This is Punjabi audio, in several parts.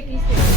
ਤੇ ਕੀ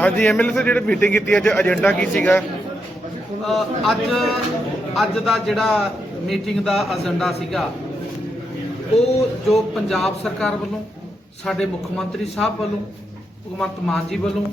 ਹਾਂਜੀ ਐਮਐਲਏ ਸਾਹਿਬ ਜਿਹੜੇ ਮੀਟਿੰਗ ਕੀਤੀ ਅੱਜ ਏਜੰਡਾ ਕੀ ਸੀਗਾ? ਅ, ਅੱਜ ਅੱਜ ਦਾ ਜਿਹੜਾ ਮੀਟਿੰਗ ਦਾ ਏਜੰਡਾ ਸੀਗਾ ਉਹ ਜੋ ਪੰਜਾਬ ਸਰਕਾਰ ਵੱਲੋਂ ਸਾਡੇ ਮੁੱਖ ਮੰਤਰੀ ਸਾਹਿਬ ਵੱਲੋਂ ਭਗਵੰਤ ਮਾਨ ਜੀ ਵੱਲੋਂ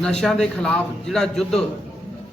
ਨਸ਼ਿਆਂ ਦੇ ਖਿਲਾਫ ਜਿਹੜਾ ਯੁੱਧ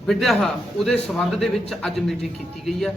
ਵਿੱਢਿਆ ਹੈ ਉਹਦੇ ਸਬੰਧ ਦੇ ਵਿੱਚ ਅੱਜ ਮੀਟਿੰਗ ਕੀਤੀ ਗਈ ਹੈ।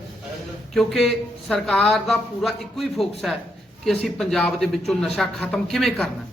ਕਿਉਂਕਿ ਸਰਕਾਰ ਦਾ ਪੂਰਾ ਇੱਕੋ ਹੀ ਫੋਕਸ ਹੈ ਕਿ ਅਸੀਂ ਪੰਜਾਬ ਦੇ ਵਿੱਚੋਂ ਨਸ਼ਾ ਖਤਮ ਕਿਵੇਂ ਕਰਨਾ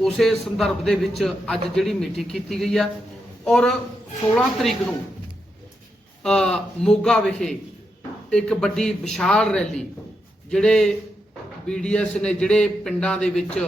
ਉਸੇ ਸੰਦਰਭ ਦੇ ਵਿੱਚ ਅੱਜ ਜਿਹੜੀ ਮੀਟਿੰਗ ਕੀਤੀ ਗਈ ਹੈ ਔਰ 16 ਤਰੀਕ ਨੂੰ ਮੋਗਾ ਵਿਖੇ ਇੱਕ ਵੱਡੀ ਵਿਸ਼ਾਲ ਰੈਲੀ, ਜਿਹੜੇ ਬੀਡੀਐਸ ਨੇ, ਜਿਹੜੇ ਪਿੰਡਾਂ ਦੇ ਵਿੱਚ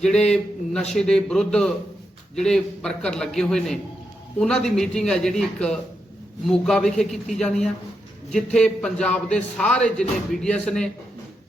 ਜਿਹੜੇ ਨਸ਼ੇ ਦੇ ਵਿਰੁੱਧ ਜਿਹੜੇ ਵਰਕਰ ਲੱਗੇ ਹੋਏ ਨੇ, ਉਹਨਾਂ ਦੀ ਮੀਟਿੰਗ ਹੈ ਜਿਹੜੀ ਇੱਕ ਮੋਗਾ ਵਿਖੇ ਕੀਤੀ ਜਾਣੀ ਹੈ ਜਿੱਥੇ ਪੰਜਾਬ ਦੇ ਸਾਰੇ ਜਿੰਨੇ ਬੀਡੀਐਸ ਨੇ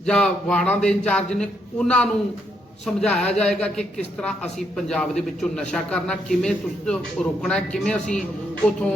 ਜਾਂ ਵਾਰਡਾਂ ਦੇ ਇੰਚਾਰਜ ਨੇ, ਉਹਨਾਂ ਨੂੰ ਸਮਝਾਇਆ ਜਾਏਗਾ ਕਿ ਕਿਸ ਤਰ੍ਹਾਂ ਅਸੀਂ ਪੰਜਾਬ ਦੇ ਵਿੱਚੋਂ ਨਸ਼ਾ ਕਰਨਾ, ਕਿਵੇਂ ਤੁਸੀਂ ਰੋਕਣਾ, ਕਿਵੇਂ ਅਸੀਂ ਉਥੋਂ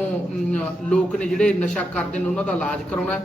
ਲੋਕ ਨੇ ਜਿਹੜੇ ਨਸ਼ਾ ਕਰਦੇ ਨੇ, ਉਹਨਾਂ ਦਾ ਇਲਾਜ ਕਰਾਉਣਾ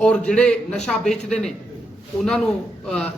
ਔਰ ਜਿਹੜੇ ਨਸ਼ਾ ਵੇਚਦੇ ਨੇ, ਉਹਨਾਂ ਨੂੰ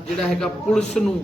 ਜਿਹੜਾ ਹੈਗਾ ਪੁਲਿਸ ਨੂੰ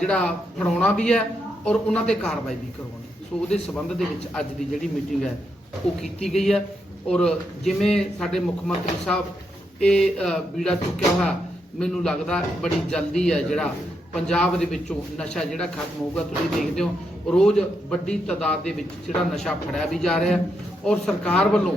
ਜਿਹੜਾ ਫੜਾਉਣਾ ਵੀ ਹੈ ਔਰ ਉਹਨਾਂ ਤੇ ਕਾਰਵਾਈ ਵੀ ਕਰਵਾਉਣੀ ਸੋ ਉਹਦੇ ਸਬੰਧ ਦੇ ਵਿੱਚ ਅੱਜ ਦੀ ਜਿਹੜੀ ਮੀਟਿੰਗ ਹੈ, ਉਹ ਕੀਤੀ ਗਈ ਹੈ। ਔਰ ਜਿਵੇਂ ਸਾਡੇ ਮੁੱਖ ਮੰਤਰੀ ਸਾਹਿਬ ਇਹ ਬੀੜਾ ਚੁੱਕਿਆ ਹੋਇਆ, ਮੈਨੂੰ ਲੱਗਦਾ ਬੜੀ ਜਲਦੀ ਹੈ ਜਿਹੜਾ ਪੰਜਾਬ ਦੇ ਵਿੱਚੋਂ ਨਸ਼ਾ ਜਿਹੜਾ ਖਤਮ ਹੋਊਗਾ ਤੁਸੀਂ ਦੇਖਦੇ ਹੋ ਰੋਜ਼ ਵੱਡੀ ਤਾਦਾਦ ਦੇ ਵਿੱਚ ਜਿਹੜਾ ਨਸ਼ਾ ਫੜਿਆ ਵੀ ਜਾ ਰਿਹਾ ਔਰ ਸਰਕਾਰ ਵੱਲੋਂ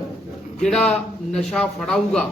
ਜਿਹੜਾ ਨਸ਼ਾ ਫੜਾਊਗਾ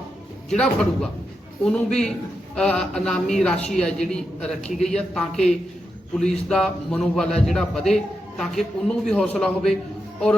ਜਿਹੜਾ ਫੜੂਗਾ ਉਹਨੂੰ ਵੀ ਅ, ਇਨਾਮੀ ਰਾਸ਼ੀ ਹੈ ਜਿਹੜੀ ਰੱਖੀ ਗਈ ਹੈ ਤਾਂ ਕਿ ਪੁਲਿਸ ਦਾ ਮਨੋਬਲ ਹੈ ਜਿਹੜਾ ਵਧੇ ਤਾਂ ਕਿ ਉਹਨੂੰ ਵੀ ਹੌਸਲਾ ਹੋਵੇ ਔਰ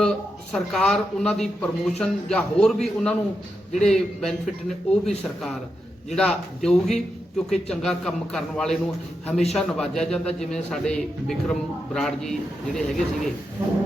ਸਰਕਾਰ ਉਹਨਾਂ ਦੀ ਪ੍ਰਮੋਸ਼ਨ ਜਾਂ ਹੋਰ ਵੀ ਉਹਨਾਂ ਨੂੰ ਜਿਹੜੇ ਬੈਨੀਫਿਟ ਨੇ ਉਹ ਵੀ ਸਰਕਾਰ ਜਿਹੜਾ ਦੇਊਗੀ। ਕਿਉਂਕਿ ਚੰਗਾ ਕੰਮ ਕਰਨ ਵਾਲੇ ਨੂੰ ਹਮੇਸ਼ਾ ਨਵਾਜਿਆ ਜਾਂਦਾ ਜਿਵੇਂ ਸਾਡੇ ਵਿਕਰਮ ਬਰਾੜ ਜੀ ਜਿਹੜੇ ਹੈਗੇ ਸੀਗੇ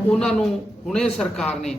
ਉਹਨਾਂ ਨੂੰ ਹੁਣੇ ਸਰਕਾਰ ਨੇ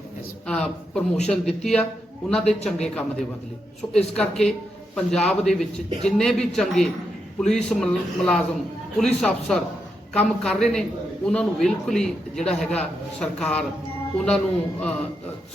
ਪ੍ਰਮੋਸ਼ਨ ਦਿੱਤੀ ਆ ਉਹਨਾਂ ਦੇ ਚੰਗੇ ਕੰਮ ਦੇ ਬਦਲੇ। ਸੋ ਇਸ ਕਰਕੇ ਪੰਜਾਬ ਦੇ ਵਿੱਚ ਜਿੰਨੇ ਵੀ ਚੰਗੇ ਪੁਲਿਸ ਮੁਲ- ਮੁਲਾਜ਼ਮ ਪੁਲਿਸ ਅਫਸਰ ਕੰਮ ਕਰ ਰਹੇ ਨੇ ਉਹਨਾਂ ਨੂੰ ਬਿਲਕੁਲ ਹੀ ਜਿਹੜਾ ਹੈਗਾ ਸਰਕਾਰ ਉਹਨਾਂ ਨੂੰ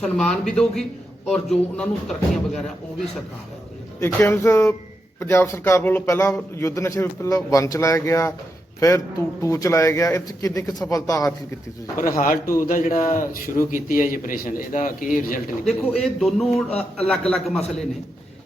ਸਨਮਾਨ ਵੀ ਦੇਊਗੀ ਔਰ ਜੋ ਉਹਨਾਂ ਨੂੰ ਤਰੱਕੀਆਂ ਵਗੈਰਾ ਉਹ ਵੀ ਸਰਕਾਰ ਹੈ। ਇੱਕ ਸਾਹਿਬ ਪੰਜਾਬ ਸਰਕਾਰ ਵੱਲੋਂ ਪਹਿਲਾਂ ਯੁੱਧ ਨਸ਼ੇ ਵਿਰੁੱਧ ਪਹਿਲਾਂ 1 ਚਲਾਇਆ ਗਿਆ ਫਿਰ 2 ਚਲਾਇਆ ਗਿਆ ਇਹ 'ਚ ਕਿੰਨੀ ਕੁ ਸਫਲਤਾ ਹਾਸਲ ਕੀਤੀ ਤੁਸੀਂ? ਪਰ ਹਾਲ 2 ਦਾ ਜਿਹੜਾ ਸ਼ੁਰੂ ਕੀਤੀ ਹੈ ਜੀ ਆਪਰੇਸ਼ਨ ਇਹਦਾ ਕੀ ਰਿਜ਼ਲਟ ਨਿਕਲਿਆ? ਦੇਖੋ ਇਹ ਦੋਨੋਂ ਅਲੱਗ-ਅਲੱਗ ਮਸਲੇ ਨੇ।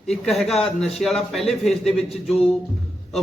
ਇੱਕ ਹੈਗਾ ਨਸ਼ੇ ਵਾਲਾ ਪਹਿਲੇ ਫੇਸ ਦੇ ਵਿੱਚ ਜੋ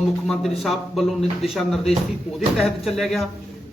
ਮੁੱਖ ਮੰਤਰੀ ਸਾਹਿਬ ਵੱਲੋਂ ਦਿਸ਼ਾ ਨਿਰਦੇਸ਼ ਸੀ ਉਹਦੇ ਤਹਿਤ ਚੱਲਿਆ ਗਿਆ।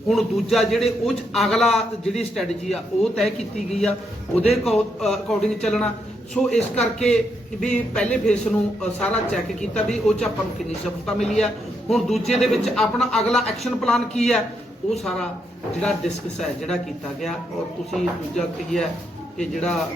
ਹੁਣ ਦੂਜਾ ਜਿਹੜੇ ਉਹ 'ਚ ਅਗਲਾ ਜਿਹੜੀ ਸਟ੍ਰੈਟਜੀ ਆ ਉਹ ਤੈਅ ਕੀਤੀ ਗਈ ਆ ਉਹਦੇ ਅਕੋਰਡਿੰਗ ਚੱਲਣਾ। ਸੋ ਇਸ ਕਰਕੇ ਵੀ ਪਹਿਲੇ ਫੇਸ ਨੂੰ ਸਾਰਾ ਚੈੱਕ ਕੀਤਾ ਵੀ ਉਹ 'ਚ ਆਪਾਂ ਨੂੰ ਕਿੰਨੀ ਸਫਲਤਾ ਮਿਲੀ ਹੈ। ਹੁਣ ਦੂਜੇ ਦੇ ਵਿੱਚ ਆਪਣਾ ਅਗਲਾ ਐਕਸ਼ਨ ਪਲਾਨ ਕੀ ਹੈ, ਉਹ ਸਾਰਾ ਜਿਹੜਾ ਡਿਸਕਸ ਹੈ, ਜਿਹੜਾ ਕੀਤਾ ਗਿਆ। ਔਰ ਤੁਸੀਂ ਦੂਜਾ ਕੀ ਹੈ ਕਿ ਜਿਹੜਾ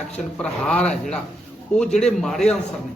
ਐਕਸ਼ਨ ਪ੍ਰਹਾਰ ਹੈ ਜਿਹੜਾ, ਉਹ ਜਿਹੜੇ ਮਾੜੇ ਅਨਸਰ ਨੇ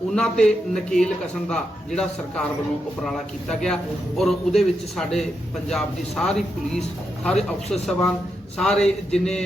ਉਹਨਾਂ ਤੇ ਨਕੇਲ ਕਸਣ ਦਾ ਜਿਹੜਾ ਸਰਕਾਰ ਵੱਲੋਂ ਉਪਰਾਲਾ ਕੀਤਾ ਗਿਆ ਔਰ ਉਹਦੇ ਵਿੱਚ ਸਾਡੇ ਪੰਜਾਬ ਦੀ ਸਾਰੀ ਪੁਲਿਸ, ਸਾਰੇ ਅਫਸਰ ਸਭਾਨ ਸਾਰੇ ਜਿੰਨੇ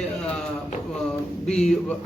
ਵੀ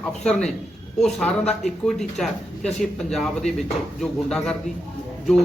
ਅਫਸਰ ਨੇ, ਉਹ ਸਾਰਿਆਂ ਦਾ ਇੱਕੋ ਹੀ ਟੀਚਾ ਹੈ ਕਿ ਅਸੀਂ ਪੰਜਾਬ ਦੇ ਵਿੱਚ ਜੋ ਗੁੰਡਾਗਰਦੀ, ਜੋ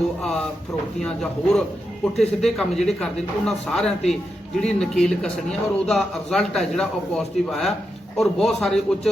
ਫਰੋਤੀਆਂ ਜਾਂ ਹੋਰ ਪੁੱਠੇ ਸਿੱਧੇ ਕੰਮ ਜਿਹੜੇ ਕਰਦੇ ਨੇ, ਉਹਨਾਂ ਸਾਰਿਆਂ ਤੇ ਜਿਹੜੀ ਨਕੇਲ ਕਸਣੀ ਹੈ ਔਰ ਉਹਦਾ ਰਿਜ਼ਲਟ ਹੈ ਜਿਹੜਾ ਉਹ ਪੋਜ਼ਿਟਿਵ ਆਇਆ ਔਰ ਬਹੁਤ ਸਾਰੇ ਉੱਚ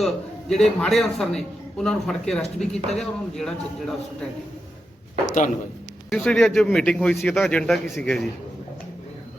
ਜਿਹੜੇ ਮਾੜੇ ਅਨਸਰ ਨੇ ਉਹਨਾਂ ਨੂੰ ਫੜ ਕੇ ਅਰੈਸਟ ਵੀ ਕੀਤਾ ਗਿਆ ਔਰ ਉਹਨਾਂ ਨੂੰ ਜਿਹੜਾ ਜਿਹੜਾ ਸੁਟਿਆ ਗਿਆ ਧੰਨਵਾਦ ਦੂਸਰੀ ਜਿਹੜੀ ਅੱਜ ਮੀਟਿੰਗ ਹੋਈ ਸੀ ਉਹਦਾ ਏਜੰਡਾ ਕੀ ਸੀਗਾ ਜੀ?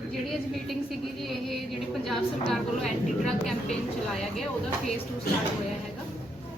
ਜਿਹੜੀ ਅੱਜ ਮੀਟਿੰਗ ਸੀਗੀ ਜੀ ਇਹ ਜਿਹੜੀ ਪੰਜਾਬ ਸਰਕਾਰ ਵੱਲੋਂ ਐਂਟੀ ਡਰੱਗ ਕੈਂਪੇਨ ਚਲਾਇਆ ਗਿਆ ਉਹਦਾ ਫੇਸ 2 ਸਟਾਰਟ ਹੋਇਆ ਹੈਗਾ।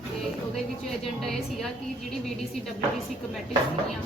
ਤੇ ਉਹਦੇ ਵਿੱਚ ਏਜੰਡਾ ਇਹ ਸੀਗਾ ਕਿ ਜਿਹੜੀ BDC WDC ਕਮੇਟੀ ਸੀਗੀਆਂ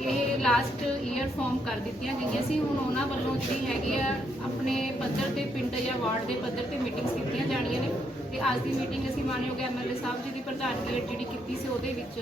ਇਹ ਲਾਸਟ ਈਅਰ ਫਾਰਮ ਕਰ ਦਿੱਤੀਆਂ ਗਈਆਂ ਸੀ। ਹੁਣ ਉਹਨਾਂ ਵੱਲੋਂ ਜਿਹੜੀ ਹੈਗੀ ਆ, ਆਪਣੇ ਪੱਧਰ ਤੇ ਪਿੰਡ ਜਾਂ ਵਾਰਡ ਦੇ ਪੱਧਰ ਤੇ ਮੀਟਿੰਗਸ ਕੀਤੀਆਂ ਜਾਣੀਆਂ ਨੇ। ਤੇ ਅੱਜ ਦੀ ਮੀਟਿੰਗ ਅਸੀਂ ਮਾਨਯੋਗ ਐਮਐਲਏ ਸਾਹਿਬ ਜੀ ਦੀ ਪ੍ਰਧਾਨਗੀ ਜਿਹੜੀ ਕੀਤੀ ਸੀ, ਉਹਦੇ ਵਿੱਚ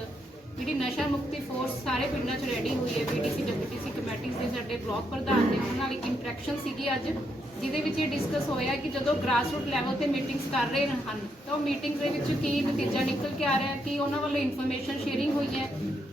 ਜਿਹੜੀ ਨਸ਼ਾ ਮੁਕਤੀ ਫੋਰਸ ਸਾਰੇ ਪਿੰਡਾਂ 'ਚ ਰੈਡੀ ਹੋਈ ਹੈ। BDC ਦੇ ਸਾਡੇ ਬਲਾਕ ਪ੍ਰਧਾਨ ਨੇ, ਉਹਨਾਂ ਨਾਲ ਇੱਕ ਇੰਟਰੈਕਸ਼ਨ ਸੀਗੀ ਅੱਜ, ਜਿਹਦੇ ਵਿੱਚ ਇਹ ਡਿਸਕਸ ਹੋਇਆ ਕਿ ਜਦੋਂ ਗ੍ਰਾਸਰੂਟ ਲੈਵਲ ਤੇ ਮੀਟਿੰਗਸ ਕਰ ਰਹੇ ਹਨ, ਤਾਂ ਉਹ ਮੀਟਿੰਗਸ ਦੇ ਵਿੱਚ ਕੀ ਨਤੀਜਾ ਨਿਕਲ ਕੇ ਆ ਰਿਹਾ, ਕਿ ਉਹਨਾਂ ਵੱਲੋਂ ਇਨਫੋਰਮੇਸ਼ਨ ਸ਼ੇਅਰਿੰਗ ਹੋਈ ਹੈ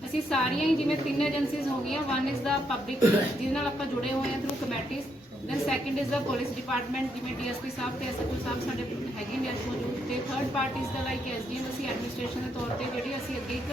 ਅਸੀਂ ਸਾਰੀਆਂ ਹੀ ਜਿਵੇਂ ਤਿੰਨ ਏਜੰਸੀਜ਼ ਹੋ ਗਈਆਂ ਵਨ ਇਜ਼ ਦਾ ਪਬਲਿਕ ਜਿਹਦੇ ਨਾਲ ਆਪਾਂ ਜੁੜੇ ਹੋਏ ਹਾਂ through committees then second is the police department ਜਿਵੇਂ ਡੀਐਸਪੀ ਸਾਹਿਬ ਤੇ ਐਸਐਚਓ ਸਾਹਿਬ ਸਾਡੇ ਹੈਗੇ ਨੇ ਮੌਜੂਦ ਤੇ ਥਰਡ ਪਾਰਟੀਜ਼ ਦਾ ਲਾਈਕ ਐਸਡੀਐਮ ਅਸੀਂ ਐਡਮਿਨਿਸਟ੍ਰੇਸ਼ਨ ਦੇ ਤੌਰ ਤੇ ਜਿਹੜੀ ਅਸੀਂ ਅੱਗੇ ਇੱਕ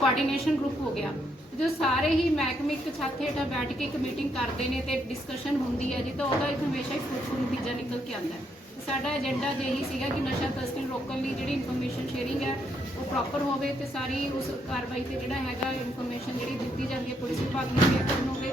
ਕੋਆਰਡੀਨੇਸ਼ਨ ਗਰੁੱਪ ਹੋ ਗਿਆ। ਜੋ ਸਾਰੇ ਹੀ ਮਹਿਕਮੇ ਇੱਕ ਛੱਤ ਹੇਠਾਂ ਬੈਠ ਕੇ ਇੱਕ ਮੀਟਿੰਗ ਕਰਦੇ ਨੇ ਤੇ ਡਿਸਕਸ਼ਨ ਹੁੰਦੀ ਹੈ ਜੀ ਤਾਂ ਉਹਦਾ ਇੱਕ ਹਮੇਸ਼ਾ ਹੀ ਫਰੂਟਫੁਲ ਨਤੀਜਾ ਨਿਕਲ ਕੇ ਆਉਂਦਾ ਹੈ। ਸਾਡਾ ਏਜੰਡਾ ਜੇ ਸੀਗਾ ਕਿ ਨਸ਼ਾ ਤਸਕਰੀ ਰੋਕਣ ਲਈ ਜਿਹੜੀ ਇਨਫੋਰਮੇਸ਼ਨ ਸ਼ੇਅਰਿੰਗ ਹੈ ਉਹ ਪ੍ਰੋਪਰ ਹੋਵੇ ਤੇ ਸਾਰੀ ਉਸ ਕਾਰਵਾਈ ਤੇ ਜਿਹੜਾ ਹੈਗਾ ਇਨਫੋਰਮੇਸ਼ਨ ਜਿਹੜੀ ਦਿੱਤੀ ਜਾਂਦੀ ਹੈ ਪੁਲਿਸ ਵਿਭਾਗ ਨੂੰ ਵੀ ਹੋਵੇ।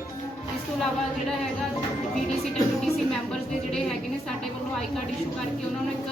ਇਸ ਤੋਂ ਇਲਾਵਾ ਜਿਹੜਾ ਹੈਗਾ ਬੀਡੀਸੀ ਡਬਲਯੂਡੀਸੀ ਮੈਂਬਰਸ ਦੇ ਜਿਹੜੇ ਹੈਗੇ ਨੇ ਸਾਡੇ ਵੱਲੋਂ ਆਈ ਕਾਰਡ ਇਸ਼ੂ ਕਰਕੇ ਉਹਨਾਂ ਨੂੰ ਇੱਕ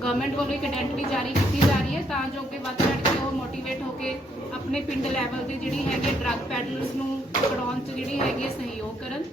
ਗਵਰਨਮੈਂਟ ਵੱਲੋਂ ਇੱਕ ਆਇਡੈਂਟੀ ਜਾਰੀ ਕੀਤੀ ਜਾ ਰਹੀ ਹੈ ਤਾਂ ਜੋ ਕਿ ਵੱਧ ਚੜ੍ਹ ਕੇ ਉਹ ਮੋਟੀਵੇਟ ਹੋ ਕੇ ਆਪਣੇ ਪਿੰਡ ਲੈਵਲ ਤੇ ਜਿਹੜੀ ਹੈਗੀ ਡਰੱਗ ਪੈਡਲਰਸ ਨੂੰ ਪਕੜਾਉਣ 'ਚ ਜਿਹੜੀ ਹੈਗੀ ਹੈ ਸਹਿਯੋਗ ਕਰਨ।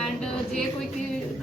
ਐਂਡ ਜੇ ਕੋਈ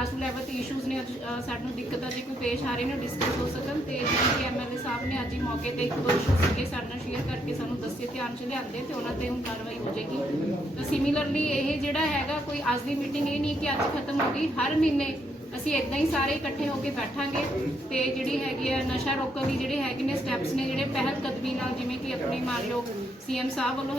ਗ੍ਰਾਸ ਲੈਵਲ ਤੇ ਇਸ਼ੂਜ਼ ਨੇ ਅੱਜ, ਸਾਨੂੰ ਦਿੱਕਤਾਂ ਜੇ ਕੋਈ ਪੇਸ਼ ਆ ਰਹੇ ਨੇ ਡਿਸਕਸ ਹੋ ਸਕਣ ਤੇ ਜਿਵੇਂ ਕਿ ਐਮਐਲਏ ਸਾਹਿਬ ਨੇ ਅੱਜ ਹੀ ਮੌਕੇ ਤੇ ਇੱਕ ਦੋ ਇਸ਼ੂ ਸੀਗੇ ਸਾਡੇ ਨਾਲ ਸ਼ੇਅਰ ਕਰਕੇ ਸਾਨੂੰ ਦੱਸੇ ਧਿਆਨ 'ਚ ਲਿਆਂਦੇ ਤੇ ਉਹਨਾਂ ਤੇ ਹੁਣ ਕਾਰਵਾਈ ਹੋ ਜਾਏਗੀ। ਤਾਂ ਸਿਮਿਲਰਲੀ ਇਹ ਜਿਹੜਾ ਹੈਗਾ ਕੋਈ ਅੱਜ ਦੀ ਮੀਟਿੰਗ ਇਹ ਨਹੀਂ ਕਿ ਅੱਜ ਖਤਮ ਹੋ ਗਈ ਹਰ ਮਹੀਨੇ ਅਸੀਂ ਇਦਾਂ ਹੀ ਸਾਰੇ ਇਕੱਠੇ ਹੋ ਕੇ ਬੈਠਾਂਗੇ ਤੇ ਜਿਹੜੀ ਹੈਗੀ ਆ ਨਸ਼ਾ ਰੋਕਣ ਲਈ ਜਿਹੜੇ ਹੈਗੇ ਨੇ ਸਟੈਪਸ ਨੇ ਜਿਹੜੇ ਪਹਿਲ ਕਦਮੀ ਨਾਲ ਜਿਵੇਂ ਕਿ ਆਪਣੀ ਮਾਨਯੋਗ ਸੀਐਮ ਸਾਹਿਬ ਵੱਲੋਂ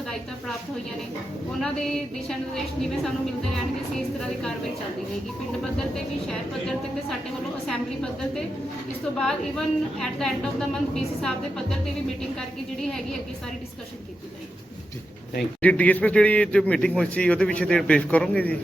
ਹਦਾਇਤਾਂ ਪ੍ਰਾਪਤ ਹੋਈਆਂ ਨੇ ਉਹਨਾਂ ਦੇ ਦਿਸ਼ਾ ਨਿਰਦੇਸ਼ ਜਿਵੇਂ ਸਾਨੂੰ ਮਿਲਦੇ ਰਹਿਣਗੇ ਅਸੀਂ ਇਸ ਤਰ੍ਹਾਂ ਦੀ ਕਾਰਵਾਈ ਚੱਲਦੀ ਰਹੇਗੀ। ਪਿੰਡ ਪੱਧਰ ਤੇ ਵੀ ਸ਼ਹਿਰ ਪੱਧਰ ਤੇ ਤੇ ਸਾਡੇ ਵੱਲੋਂ ਅਸੈਂਬਲੀ ਪੱਧਰ ਤੇ। ਇਸ ਤੋਂ ਬਾਅਦ even at the end of the month DC ਸਾਹਿਬ ਦੇ ਪੱਧਰ ਤੇ ਵੀ ਮੀਟਿੰਗ ਕਰਕੇ ਜਿਹੜੀ ਹੈਗੀ ਅੱਗੇ ਸਾਰੀ ਡਿਸਕਸ਼ਨ ਕੀਤੀ ਜਾਏਗੀ। ਥੈਂਕ ਜੀ ਡੀਐਸਪੀ ਜਿਹੜੀ ਜੋ ਮੀਟਿੰਗ ਹੋਈ ਸੀ ਉਹਦੇ ਵਿਸ਼ੇ ਤੇ ਬਰੀਫ ਕਰੋਗੇ ਜੀ?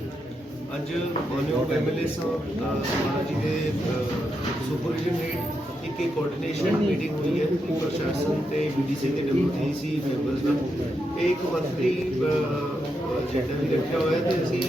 ਅੱਜ ਮਾਨਯੋਗ ਐਮਐਲਏ ਸਾਹਿਬ ਮਾਨਾ ਜੀ ਦੇ ਸੁਪਰਵਿਜ਼ਨ ਹੇਠ ਇੱਕ ਇੱਕ ਕੋਆਰਡੀਨੇਸ਼ਨ ਮੀਟਿੰਗ ਹੋਈ ਹੈ ਪ੍ਰਸ਼ਾਸਨ ਤੇ ਬੀਡੀਸੀ ਦੇ ਡਬਲਯੂਟੀਸੀ ਮੈਂਬਰਸ ਨਾਲ ਇਹ ਇੱਕ ਮੰਤਰੀ ਜਿਹੜਾ ਵੀ ਰੱਖਿਆ ਹੋਇਆ ਤੇ ਅਸੀਂ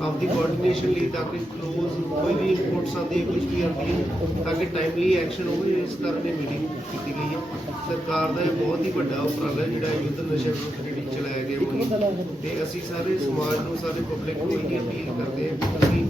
ਆਪਦੀ ਕੋਆਰਡੀਨੇਸ਼ਨ ਲਈ ਤਾਂ ਕਿ ਕਲੋਜ਼ ਕੋਈ ਵੀ ਇਨਪੁਟਸ ਆਉਂਦੀ ਹੈ ਕੁਝ ਵੀ ਆਉਂਦੀ ਹੈ ਤਾਂ ਕਿ ਟਾਈਮਲੀ ਐਕਸ਼ਨ ਹੋਵੇ, ਇਸ ਕਾਰਨ ਇਹ ਮੀਟਿੰਗ ਕੀਤੀ ਗਈ ਹੈ। ਸਰਕਾਰ ਦਾ ਇਹ ਬਹੁਤ ਹੀ ਵੱਡਾ ਉਪਰਾਲਾ ਜਿਹੜਾ ਯੁੱਧ ਨਸ਼ਾ ਵਿਰੁੱਧ ਜਿਹੜੀ ਚਲਾਇਆ ਗਿਆ ਮੁਹਿੰਮ ਤੇ ਅਸੀਂ ਸਾਰੇ ਸਮਾਜ ਨੂੰ, ਸਾਰੇ ਪਬਲਿਕ ਨੂੰ ਇਹ ਅਪੀਲ ਕਰਦੇ ਹਾਂ ਕਿ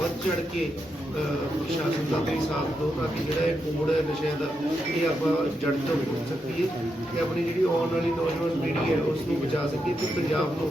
ਵੱਧ ਚੜ ਕੇ ਪ੍ਰਸ਼ਾਸਨ ਦਾ ਵੀ ਸਾਥ ਦਿਓ, ਤਾਂ ਕਿ ਜਿਹੜਾ ਇਹ ਕੋਡ ਹੈ ਨਸ਼ਿਆਂ ਦਾ ਇਹ ਆਪਾਂ ਜੜ ਤੋਂ ਪੁੱਟ ਸਕੀਏ ਤੇ ਆਪਣੀ ਜਿਹੜੀ ਆਉਣ ਵਾਲੀ ਨੌਜਵਾਨ ਪੀੜ੍ਹੀ ਹੈ ਉਸ ਨੂੰ ਬਚਾ ਸਕੀਏ ਤੇ ਪੰਜਾਬ ਨੂੰ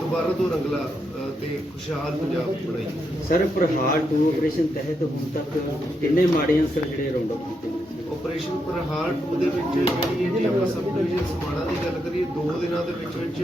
ਦੁਬਾਰਾ ਤੋਂ ਰੰਗਲਾ ਤੇ ਖੁਸ਼ਹਾਲ ਪੰਜਾਬ ਬਣਾਈਏ। ਸਰ ਪ੍ਰਹਾਰ ਟੂ ਆਪਰੇਸ਼ਨ ਤਹਿਤ ਹੁਣ ਤੱਕ ਕਿੰਨੇ ਮਾੜੇ ਅਨਸਰ ਜਿਹੜੇ ਰਾਉਂਡ ਅਪ ਕੀਤੇ ਆਪਰੇਸ਼ਨ ਪ੍ਰਹਾਰ 2 ਦੇ ਵਿੱਚ ਜਿਹੜੀ ਹੈ ਜੇ ਆਪਾਂ ਸਬ ਡਿਵੀਜ਼ਨ ਸਮਾਣਾ ਦੀ ਗੱਲ ਕਰੀਏ, ਦੋ ਦਿਨਾਂ ਦੇ ਵਿੱਚ ਵਿੱਚ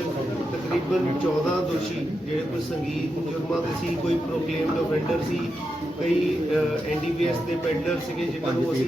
ਤਕਰੀਬਨ 14 ਦੋਸ਼ੀ ਜਿਹੜੇ ਕੋਈ ਸੰਗੀਤ ਜੁਰਮਾਂ ਦੇ ਸੀ, ਕੋਈ ਪ੍ਰੋਕਲੇਮਡ ਅਫੈਂਡਰ ਸੀ, ਕਈ ਐਨਡੀਪੀਐਸ ਦੇ ਪੈਡਲਰ ਸੀਗੇ, ਜਿਨ੍ਹਾਂ ਨੂੰ ਅਸੀਂ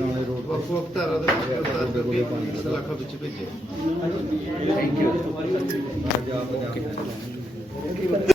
ਵੱਖ-ਵੱਖ ਧਾਰਾ ਦੇ ਵਿੱਚ ਗ੍ਰਿਫਤਾਰ ਕਰਕੇ ਸਲਾਖਾ ਵਿੱਚ ਭੇਜਿਆ।